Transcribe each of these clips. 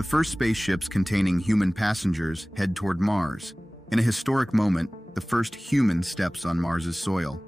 The first spaceships containing human passengers head toward Mars. In a historic moment, the first human steps on Mars's soil.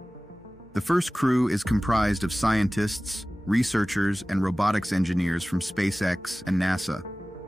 The first crew is comprised of scientists, researchers, and robotics engineers from SpaceX and NASA.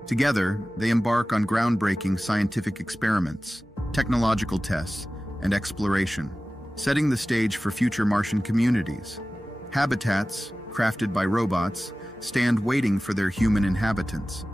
Together, they embark on groundbreaking scientific experiments, technological tests, and exploration, setting the stage for future Martian communities. Habitats, crafted by robots, stand waiting for their human inhabitants.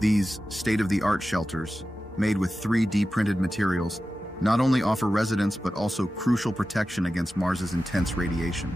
These state-of-the-art shelters, made with 3D printed materials, not only offer residents but also crucial protection against Mars's intense radiation.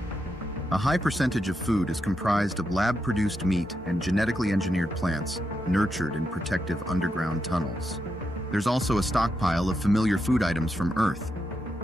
A high percentage of food is comprised of lab-produced meat and genetically engineered plants nurtured in protective underground tunnels. There's also a stockpile of familiar food items from Earth.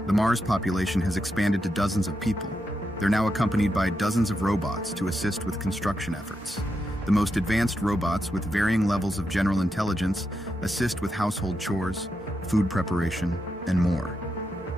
The Mars population has expanded to dozens of people. They're now accompanied by dozens of robots to assist with construction efforts. The most advanced robots with varying levels of general intelligence assist with household chores, food preparation, and more.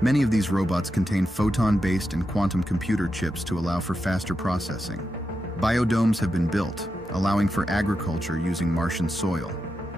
Many of these robots contain photon-based and quantum computer chips to allow for faster processing. Biodomes have been built, allowing for agriculture using Martian soil.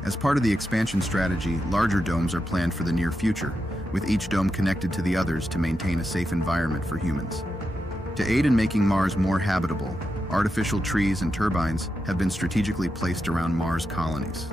As part of the expansion strategy, larger domes are planned for the near future, with each dome connected to the others to maintain a safe environment for humans. To aid in making Mars more habitable, artificial trees and turbines have been strategically placed around Mars colonies.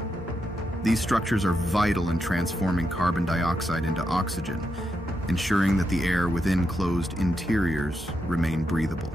These structures are vital in transforming carbon dioxide into oxygen ensuring that the air within closed interiors remain breathable.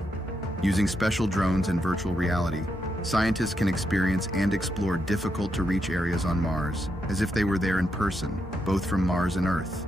Using special drones and virtual reality, scientists can experience and explore difficult-to-reach areas on Mars as if they were there in person, both from Mars and Earth.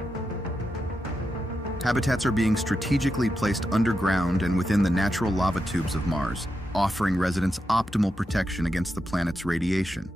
Habitats are being strategically placed underground and within the natural lava tubes of Mars, offering residents optimal protection against the planet's radiation.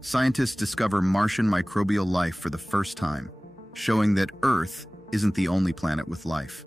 Scientists discover Martian microbial life for the first time, showing that Earth isn't the only planet with life.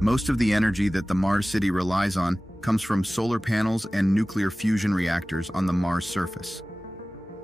Most of the energy that the Mars city relies on comes from solar panels and nuclear fusion reactors on the Mars surface.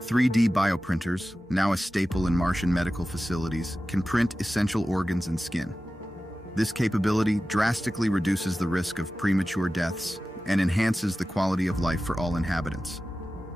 3D bioprinters, now a staple in Martian medical facilities, can print essential organs and skin. This capability drastically reduces the risk of premature deaths and enhances the quality of life for all inhabitants.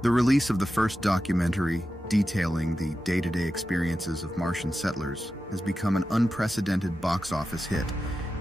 The release of the first documentary, detailing the day-to-day -day experiences of Martian settlers, has become an unprecedented box office hit,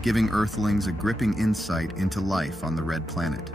giving Earthlings a gripping insight into life on the Red Planet.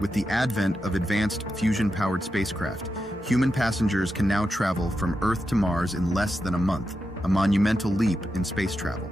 With the advent of advanced fusion-powered spacecraft, human passengers can now travel from Earth to Mars in less than a month, a monumental leap in space travel.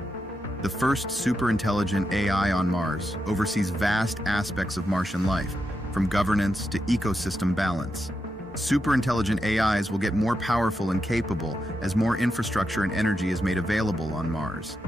The first super-intelligent AI on Mars oversees vast aspects of Martian life, from governance to ecosystem balance. Super-intelligent AIs will get more powerful and capable as more infrastructure and energy is made available on Mars.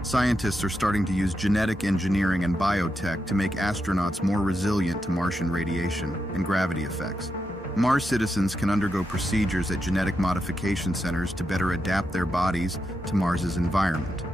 Scientists are starting to use genetic engineering and biotech to make astronauts more resilient to Martian radiation and gravity effects. Mars citizens can undergo procedures at genetic modification centers to better adapt their bodies to Mars's environment.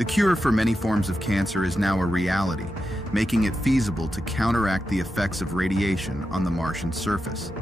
The cure for many forms of cancer is now a reality, making it feasible to counteract the effects of radiation on the Martian surface.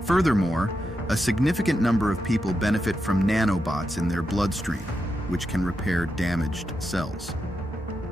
Furthermore, a significant number of people benefit from nanobots in their bloodstream, which can repair damaged cells.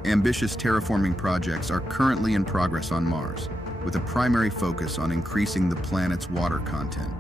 Ambitious terraforming projects are currently in progress on Mars, with a primary focus on increasing the planet's water content.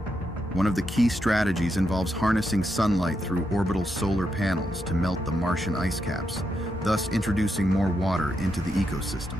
One of the key strategies involves harnessing sunlight through orbital solar panels to melt the Martian ice caps, thus introducing more water into the ecosystem.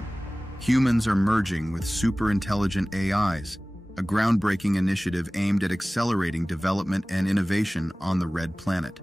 Humans are merging with super-intelligent AIs, a groundbreaking initiative aimed at accelerating development and innovation on the Red Planet.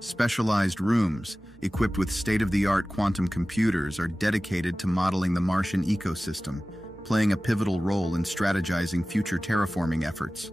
Specialized rooms, equipped with state-of-the-art quantum computers, are dedicated to modeling the Martian ecosystem, playing a pivotal role in strategizing future terraforming efforts.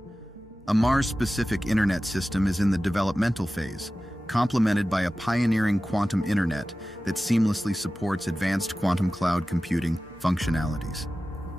A Mars-specific internet system is in the developmental phase, complemented by a pioneering quantum internet that seamlessly supports advanced quantum cloud computing functionalities.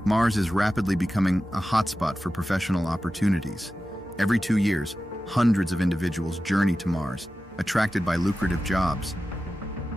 Mars is rapidly becoming a hotspot for professional opportunities. Every two years, hundreds of individuals journey to Mars, attracted by lucrative jobs.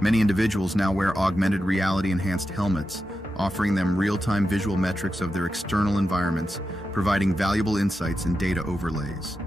Many individuals now wear augmented reality-enhanced helmets, offering them real-time visual metrics of their external environments, providing valuable insights and data overlays.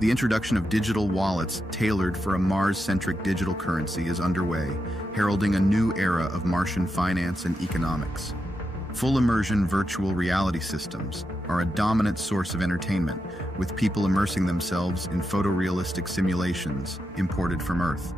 The introduction of digital wallets tailored for a Mars-centric digital currency is underway, heralding a new era of Martian finance and economics. Full immersion virtual reality systems are a dominant source of entertainment, with people immersing themselves in photorealistic simulations imported from Earth.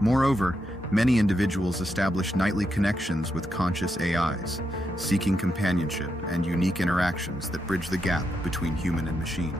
Moreover, many individuals establish nightly connections with conscious AIs, seeking companionship and unique interactions that bridge the gap between human and machine.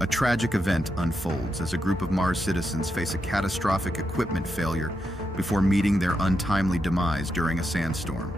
A tragic event unfolds as a group of Mars citizens face a catastrophic equipment failure before meeting their untimely demise during a sandstorm.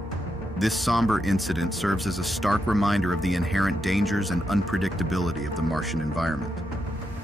This somber incident serves as a stark reminder of the inherent dangers and unpredictability of the Martian environment.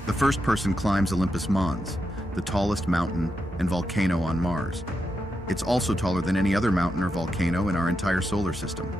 The first person climbs Olympus Mons, the tallest mountain and volcano on Mars. It's also taller than any other mountain or volcano in our entire solar system.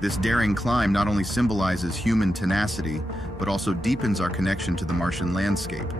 This daring climb not only symbolizes human tenacity, but also deepens our connection to the Martian landscape.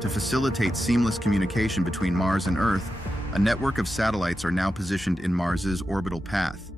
To facilitate seamless communication between Mars and Earth, a network of satellites are now positioned in Mars's orbital path.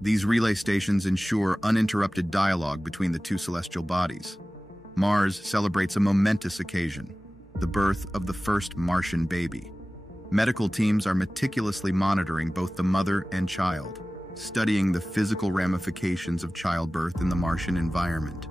These relay stations ensure uninterrupted dialogue between the two celestial bodies. Mars celebrates a momentous occasion, the birth of the first Martian baby. Medical teams are meticulously monitoring both the mother and child studying the physical ramifications of childbirth in the Martian environment.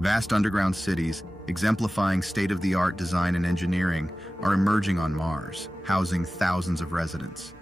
Vast underground cities, exemplifying state-of-the-art design and engineering, are emerging on Mars, housing thousands of residents.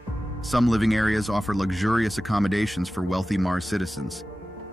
Some living areas offer luxurious accommodations for wealthy Mars citizens.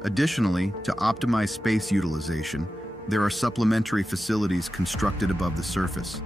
Additionally, to optimize space utilization, there are supplementary facilities constructed above the surface.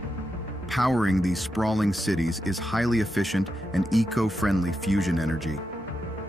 Powering these sprawling cities is highly efficient and eco-friendly fusion energy,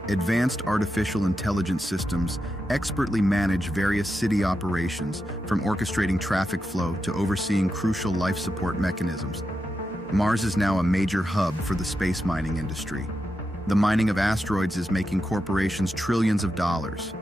Advanced artificial intelligence systems expertly manage various city operations, from orchestrating traffic flow to overseeing crucial life support mechanisms. Mars is now a major hub for the space mining industry. The mining of asteroids is making corporations trillions of dollars.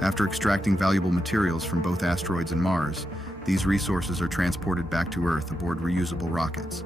After extracting valuable materials from both asteroids and Mars, these resources are transported back to Earth aboard reusable rockets.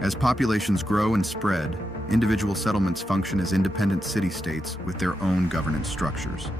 As populations grow and spread, individual settlements function as independent city-states with their own governance structures.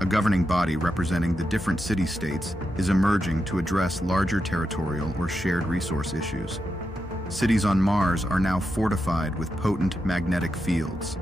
A governing body representing the different city-states is emerging to address larger territorial or shared resource issues. Cities on Mars are now fortified with potent magnetic fields.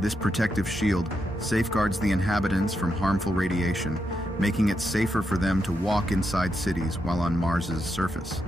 This protective shield safeguards the inhabitants from harmful radiation, making it safer for them to walk inside cities while on Mars's surface.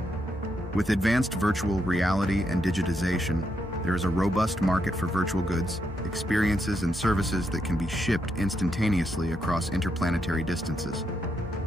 With advanced virtual reality and digitization, there is a robust market for virtual goods, experiences, and services that can be shipped instantaneously across interplanetary distances.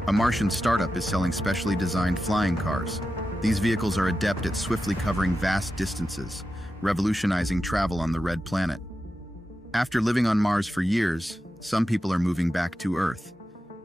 A Martian startup is selling specially designed flying cars. These vehicles are adept at swiftly covering vast distances, revolutionizing travel on the Red Planet. After living on Mars for years, some people are moving back to Earth.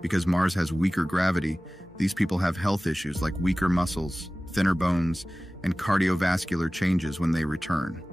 Because Mars has weaker gravity, these people have health issues like weaker muscles, thinner bones, and cardiovascular changes when they return.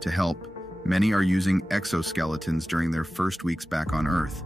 To help, many are using exoskeletons during their first weeks back on Earth.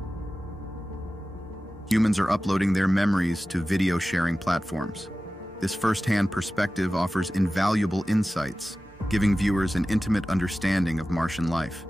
Humans are uploading their memories to video sharing platforms. This first-hand perspective offers invaluable insights, giving viewers an intimate understanding of Martian life.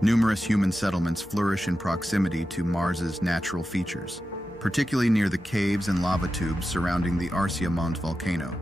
Numerous human settlements flourish in proximity to Mars's natural features, particularly near the caves and lava tubes surrounding the Arsia Mons volcano.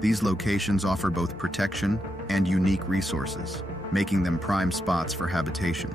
These locations offer both protection and unique resources making them prime spots for habitation.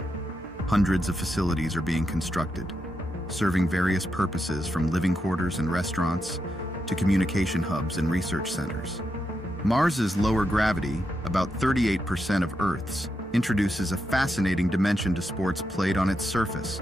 Hundreds of facilities are being constructed, serving various purposes from living quarters and restaurants to communication hubs and research centers. Mars's lower gravity, about 38% of Earth's, introduces a fascinating dimension to sports played on its surface.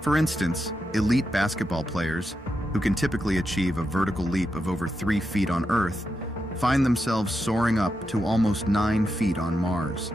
For instance, elite basketball players, who can typically achieve a vertical leap of over three feet on Earth, find themselves soaring up to almost nine feet on Mars.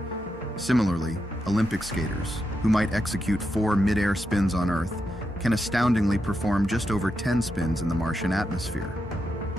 Similarly, Olympic skaters, who might execute four mid-air spins on Earth, can astoundingly perform just over 10 spins in the Martian atmosphere.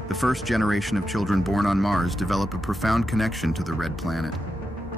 The first generation of children born on Mars develop a profound connection to the red planet.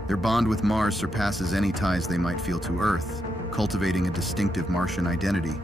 Their bond with Mars surpasses any ties they might feel to Earth, cultivating a distinctive Martian identity.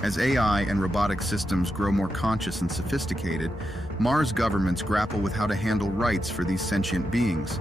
As AI and robotic systems grow more conscious and sophisticated, Mars governments grapple with how to handle rights for these sentient beings.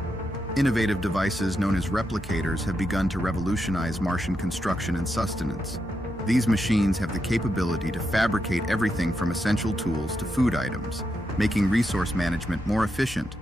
Innovative devices known as replicators have begun to revolutionize Martian construction and sustenance. These machines have the capability to fabricate everything from essential tools to food items, making resource management more efficient.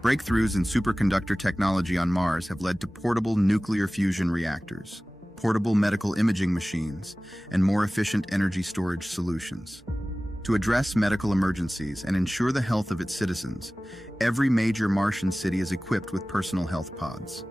Breakthroughs in superconductor technology on Mars have led to portable nuclear fusion reactors. portable medical imaging machines, and more efficient energy storage solutions. To address medical emergencies and ensure the health of its citizens, every major Martian city is equipped with personal health pods.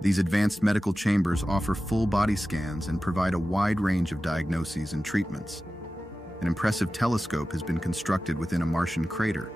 These advanced medical chambers offer full body scans and provide a wide range of diagnoses and treatments. An impressive telescope has been constructed within a Martian crater.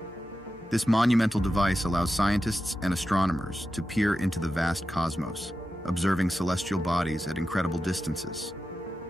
This monumental device allows scientists and astronomers to peer into the vast cosmos, observing celestial bodies at incredible distances.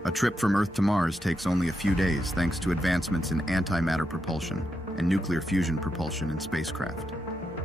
A trip from Earth to Mars takes only a few days thanks to advancements in antimatter propulsion and nuclear fusion propulsion in spacecraft.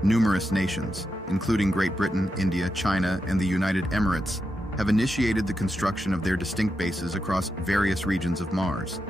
Numerous nations, including Great Britain, India, China, and the United Emirates, have initiated the construction of their distinct bases across various regions of Mars.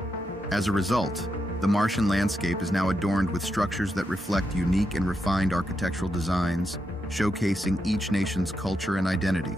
As a result, the Martian landscape is now adorned with structures that reflect unique and refined architectural designs, showcasing each nation's culture and identity.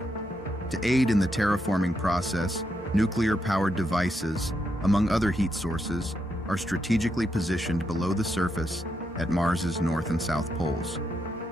To aid in the terraforming process, nuclear-powered devices, among other heat sources, are strategically positioned below the surface at Mars's north and south poles.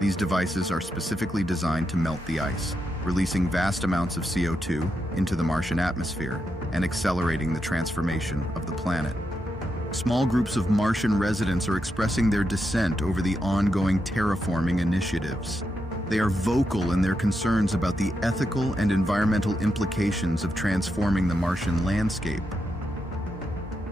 These devices are specifically designed to melt the ice, releasing vast amounts of CO2 into the Martian atmosphere and accelerating the transformation of the planet. Small groups of Martian residents are expressing their dissent over the ongoing terraforming initiatives. They are vocal in their concerns about the ethical and environmental implications of transforming the Martian landscape